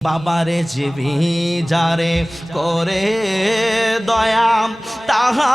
বাবারে জীবি যারে করে দয়াম তাহা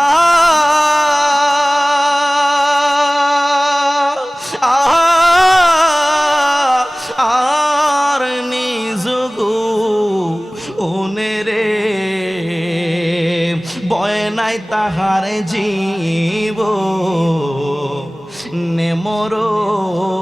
তাহার জীব নে বয়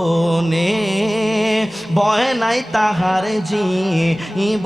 নাই তাহার জীব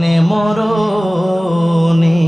নে মরণে।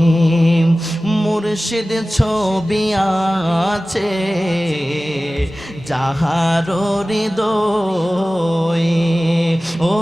মুর্শিদ ছবি আছে যাহার হৃদয়। ও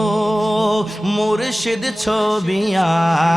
মুর্শিদ ছবি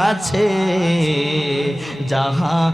আছে যাহার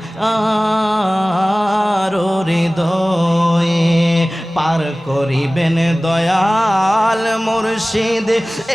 পার করিবেন দয়াল মুর্শিদ,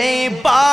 এই পা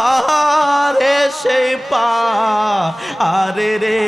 আরে সেই পা আরে রে,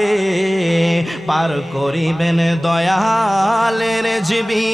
পার করিবেন দয়ালের জীবী,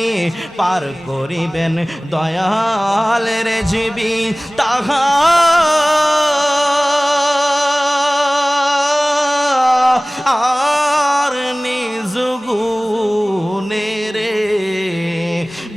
পার করিবেন দয়ালের জীবী, তাহা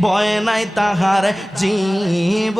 ভয় নাই তাহার জীব।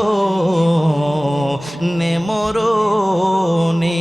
নে মরণে,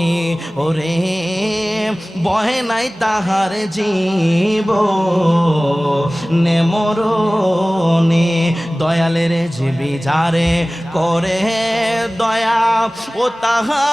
ওরে, ভয় নাই তাহার জীব। নে মরণে, দয়ালের জীবি যারে করে দয়া ও তাহা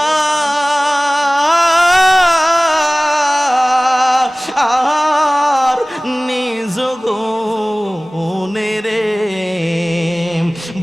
আর নিজ গুণে রে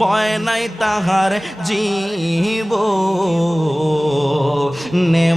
ভয় নাই তাহার জীব। নে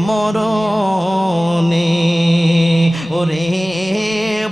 ওরে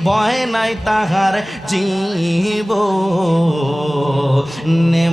ভয় নাই তাহার জীব। নে